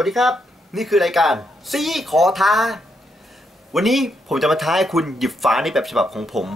วัสดีครับ นี่คือรายการซีขอท้า วันนี้ผมจะมาท้าให้คุณหยิบฝาในแบบฉบับของผม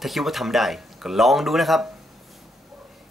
ถ้าคิดว่าทำได้ก็ลองดูนะครับ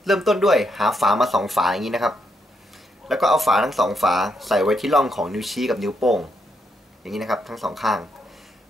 เริ่มต้นด้วยหาฝามาสองฝาอย่างนี้นะครับ แล้วก็เอาฝาทั้งสองฝาใส่ไว้ที่ร่องของนิ้วชี้กับนิ้วโป้ง อย่างนี้นะครับทั้งสองข้าง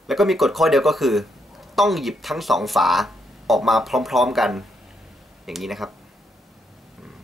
แล้วก็มีกฎข้อเดียวก็คือ ต้องหยิบทั้งสองฝาออกมาพร้อม ๆกัน อย่างนี้นะครับอืม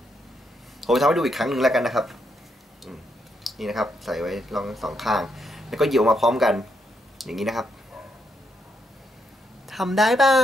ผมทำให้ดูอีกครั้งหนึ่งแล้วกันนะครับ นี่นะครับ ใส่ไว้รองสองข้าง แล้วก็หยิบออกมาพร้อมกัน อย่างนี้นะครับทำได้เปล่า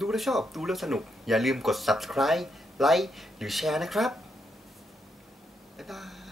ดูแล้วชอบดูแล้วสนุก อย่าลืมกด subscribe ไลค์หรือแชร์นะครับ บ๊ายบาย